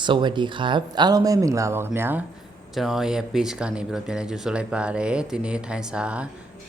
စဝဒီခပ်အားလုံးပဲမင်္ဂလာပါခင်ဗျာကျွန်တော်ရဲ့ page ကနေပြီးတော့ပြန်လဲကြိုဆိုလိုက်ပါတယ်ဒီနေ့ထိုင်းစာ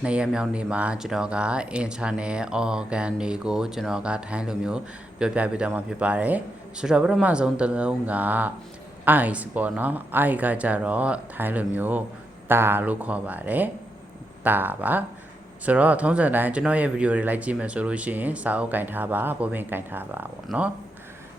နှစ်ရက်မြောက်နေ့မှာကျွန်တော်က internal organ တွေကိုကျွန်တော်ကထိုင်းလိုမျိုးပြောပြပေးသွားမှာဖြစ်ပါတယ်ဆိုတော့ပထမဆုံးတစ်လုံးက ice ပေါ့နော် ice ကကြတော့ထိုင်းလိုမျိုးတာလို့ခေါ်ပါတယ်တာပါဆိုတော့ထုံးစံတိုင်းကျွန်တော်ရဲ့ဗီဒီယိုတွေလိုက်ကြည့်မယ်ဆိုလို့ရှိရင်စာအုပ်ကင်ထားပါပုံပြင်ကင်ထားပါပေါ့နော်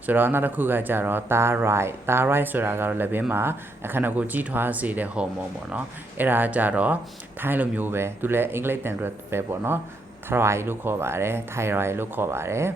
ဆိုတော့နောက်တစ်ခုကကြတော့ thyroid thyroid ဆိုတာကတော့လက်ဘင်းမှာအခန္ဓာကိုယ်ကြီးထွားစေတဲ့ဟော်မုန်းပေါ့နော်အဲ့ဒါကကြတော့ထိုင်းလိုမျိုးပဲသူလည်းအင်္ဂလိပ်တန်အတွက်ပဲပေါ့နော် thyroid လို့ခေါ်ပါတယ် thyroid လို့ခေါ်ပါတယ်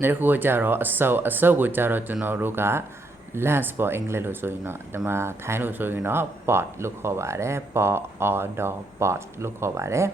နောက်တစ်ခုကကြတော့အဆုပ်အဆုပ်ကိုကြတော့ကျွန်တော်တို့က lens ပေါ့အင်္ဂလိပ်လို့ဆိုရင်တော့ဒီမှာထိုင်းလို့ဆိုရင်တော့ pot လို့ခေါ်ပါတယ် pot or dog pot လို့ခေါ်ပါတယ်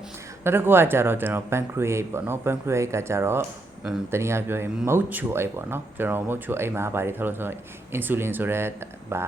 နောက်တစ်ခုကကြတော့ကျွန်တော် pancreas ပေါ့နော် pancreas ကကြတော့อืม တနည်းအားပြောရင်မုတ်ချိုအိတ်ပေါ့နော်ကျွန်တော်မုတ်ချိုအိတ်မှာဘာတွေထုတ်လို့ဆိုတော့ insulin ဆိုတဲ့ဘာ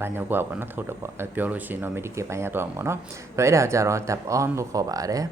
ဘာညောက်ကပေါ့နော်ထုတ်တယ်ပေါ့ပြောလို့ရှိရင်တော့ medical ပိုင်းရတော့မှာပေါ့နော်အဲ့တော့အဲ့ဒါကြတော့ tap on လို့ခေါ်ပါတယ်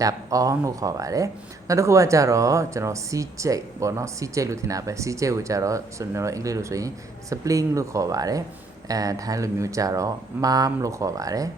tap on လို့ခေါ်ပါတယ်နောက်တစ်ခုကကြတော့ကျွန်တော် c check ပေါ့နော် c check လို့ထင်တာပဲ c check ကိုကြတော့ကျွန်တော်အင်္ဂလိပ်လို့ဆိုရင် spling လို့ခေါ်ပါတယ်အဲထိုင်းလိုမျိုးကြတော့ mom လို့ခေါ်ပါတယ်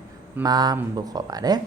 mom လို့ခေါ်ပါတယ်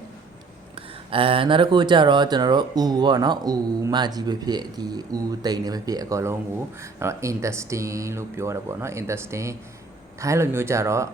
အဲနောက်တစ်ခုကြတော့ကျွန်တော်တို့ဥပေါ့နော်ဥမကြီးပဲဖြစ်ဒီဥတိန်နေပဲဖြစ်အကောလုံးကိုတော့ intestine လို့ပြောတာပေါ့နော် intestine ထိုင်းလိုမျိုးကြတော့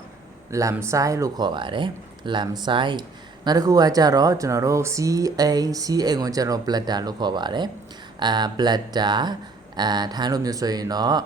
လမ်ဆိုင်လို့ခေါ်ပါတယ်လမ်ဆိုင်နောက်တစ်ခုကကြတော့ကျွန်တော်တို့ CA CA ကိုကြတော့ bladder လို့ခေါ်ပါတယ်အာ bladder အာထိုင်းလိုမျိုးဆိုရင်တော့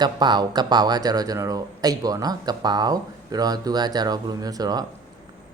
ကပ်ပေါကပ်ပေါကကြတော့ကျွန်တော်တို့အိတ်ပေါ့နော်ကပ်ပေါပြီးတော့သူကကြတော့ဘယ်လိုမျိုးဆိုတော့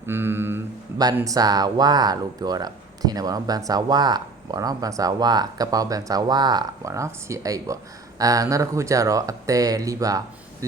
อืมบันซาว่าလို့ပြောတာထင်တယ်ပေါ့နော်บันซาว่าပေါ့နော်บันซาว่ากระเป๋าบันซาว่าပေါ့နော် C8 ပေါ့အာနောက်တစ်ခုကျတော့အသေး liver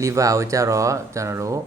liver ကိုကျတော့ကျွန်တော်တို့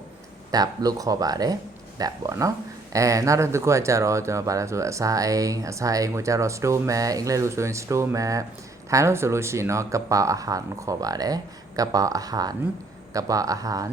tap လို့ခေါ်ပါတယ် tap ပေါ့နော်အဲနောက်တစ်ခုကကျတော့ကျွန်တော်ဗာလဲဆိုအစာအိမ်အစာအိမ်ကိုကျတော့ stomach အင်္ဂလိပ်လို့ဆိုရင် stomach ထိုင်းလို့ဆိုလို့ရှိရင်တော့ကပ္ပအာဟာရခေါ်ပါတယ်ကပ္ပအာဟာရ ကပ္ပအာဟာရ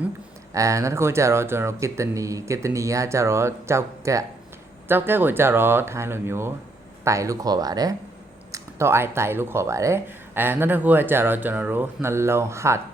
အဲနောက်တစ်ခုကျတော့ကျွန်တော်တို့ကစ်တနီကစ်တနီကကျတော့ကြောက်ကက်ကြောက်ကက်ကိုကျတော့ထိုင်းလိုမျိုးတိုင်လို့ခေါ်ပါတယ်တော့အိုင်တိုင်လို့ခေါ်ပါတယ်အဲနောက်တစ်ခုကကျတော့ကျွန်တော်တို့နှလုံး heart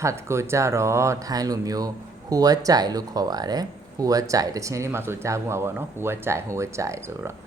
heart ကိုကျတော့ထိုင်းလိုမျိုးဟူဝကြိုင်လို့ခေါ်ပါတယ်ဟူဝကြိုင်တချင်းလေးမှာဆိုကြားဘူးမှာပေါ့နော်ဟူဝကြိုင်ဟူဝကြိုင်ဆိုတော့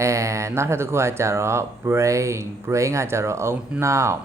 အဲနောက်တစ်ခုကကျတော့ brain brain ကကျတော့အုံနှောက်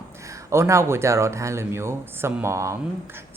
အုံနှောက်ကိုကျတော့ထိုင်းလိုမျိုးစမောင်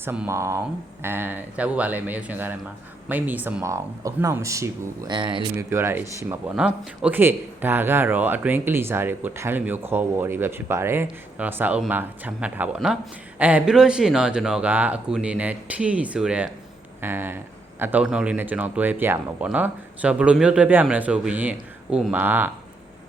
စမောင်အဲကြားဘူးပါလိမ့်မယ်ရုပ်ရှင်ကားထဲမှာไม่มีสมองအုံနှောက်မရှိဘူးအဲအဲ့လိုမျိုးပြောတာတွေရှိမှာပေါ့နော်โอเคဒါကတော့အတွင်းကလီစာတွေကိုထိုင်းလိုမျိုးခေါ်ဝေါ်တွေပဲဖြစ်ပါတယ်ကျွန်တော်စာအုပ်မှာချမှတ်ထားပါတော့အဲပြီးလို့ရှိရင်တော့ကျွန်တော်ကအခုအနေနဲ့ T ဆိုတဲ့အဲအတုံးနှုံးလေးနဲ့ကျွန်တော်တွဲပြမှာပေါ့နော်ဆိုတော့ဘယ်လိုမျိုးတွဲပြမလဲဆိုပြီးရင်ဥမာ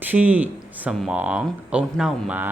ที่สมองအုံနှောက်မှာ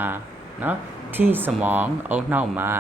เนาะ ที่สมองเอาเน่ามา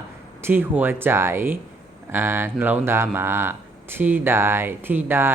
ที่หัวใจอ่าเราดามา ที่ได้ที่ได้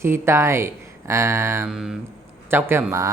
ที่ใต้อ่าเจ้าแก้มา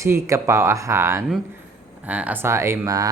ที่กระเป๋าอาหารอ่าอาซาเอมา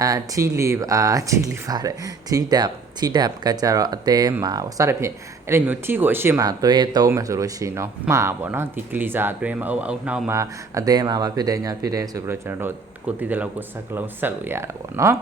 အာတီလီအာတီလီပါတယ်တီဒပ်တီဒပ်ကကြတော့အသေးမှာစသဖြင့်အဲ့လိုမျိုးထီကိုအရှိမသွဲသုံးမယ်ဆိုလို့ရှိရင်တော့မှားပေါ့နော်ဒီကလီစာအတွင်းမှာအုပ်အုပ်နှောက်မှာအသေးမှာဘာဖြစ်တယ်ညာဖြစ်တယ်ဆိုပြီးတော့ကျွန်တော်တို့ကိုတည်တယ်လို့ကိုစက်ကလုံးဆက်လို့ရတာပေါ့နော်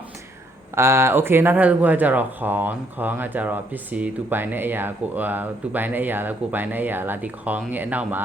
အာโอเคနောက်တစ်ခုကကြတော့ခေါင်းခေါင်းကကြတော့ပစ္စည်းသူပိုင်တဲ့အရာကိုအာသူပိုင်တဲ့အရာလားကိုပိုင်တဲ့အရာလားဒီခေါင်းရဲ့အနောက်မှာ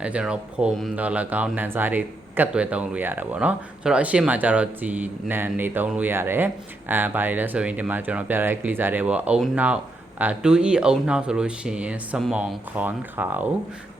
အဲကျွန်တော်ဖုံတော့၎င်းနန်စားတွေကတ်သွဲသုံးလို့ရတာပေါ့နော်ဆိုတော့အရှိမကြတော့ဒီနန်နေသုံးလို့ရတယ်အဲဘာတွေလဲဆိုရင်ဒီမှာကျွန်တော်ပြတဲ့ကလီစာတွေပေါ့အုံနောက်အာတူဤအုံနောက်ဆိုလို့ရှိရင်စမောင်ခွန်ခေါ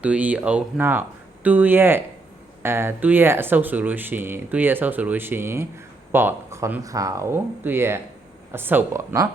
တူဤအုံနောက်သူရဲ့အဲသူရဲ့အဆုပ်ဆိုလို့ရှိရင်သူရဲ့အဆုပ်ဆိုလို့ရှိရင်ပေါ့ခွန်ခေါသူရဲ့အဆုပ်ပေါ့နော်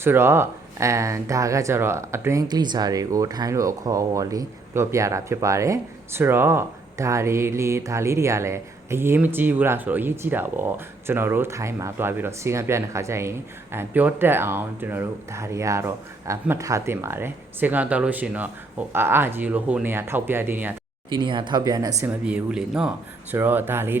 ဆိုတော့အဲဒါကကြတော့အတွင်းကလိစာတွေကိုထိုင်းလို့အခေါ်အဝေါ်လေး ပြောပြတာဖြစ်ပါတယ်ဆိုတော့ဒါလေးလေးဒါလေးတွေကလည်းအရေးမကြီးဘူးလားဆိုတော့အရေးကြီးတာပေါ့ကျွန်တော်တို့ထိုင်းမှာတွားပြီးတော့စီကံပြတဲ့ခါကျရင်အဲပြောတတ်အောင်ကျွန်တော်တို့ဒါတွေကတော့အမှတ်ထားသင့်ပါတယ်စီကံတွားလို့ရှိရင်တော့ဟိုအာအကြီးလို့ဟိုနေရာထောက်ပြတဲ့နေရာဒီနေရာထောက်ပြနေအဆင်မပြေဘူးလေနော်ဆိုတော့ဒါလေး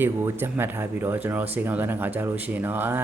တွေကိုကြက်မှတ်ထားပြီးတော့ကျွန်တော်စေကောင်သွားတဲ့ခါကြလို့ရှိရင်တော့အာ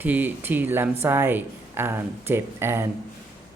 ထီထီလမ်ဆိုင်အမ်ဂျက်အန်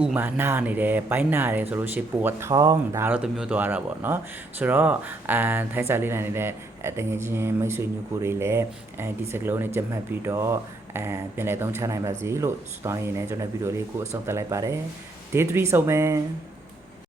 ဥမာနာနေတယ်ပိုင်းနာတယ်ဆိုလို့ရှိရင်ပဝတ်ထောင်းဒါတော့တစ်မျိုးသွားတာပေါ့နော်ဆိုတော့အမ်ထိုင်းစာလေးနိုင်နေတဲ့အဲတငယ်ချင်းမိတ်ဆွေညူကိုတွေလည်းအဲဒီစကလုံးနဲ့ကြက်မှတ်ပြီးတော့အဲပြန်လည်သုံးချနိုင်ပါစေလို့ဆုတောင်းရင်းနဲ့ကျွန်တော်ဗီဒီယိုလေးကိုအဆုံးသတ်လိုက်ပါတယ် day 3ဆုံးမယ်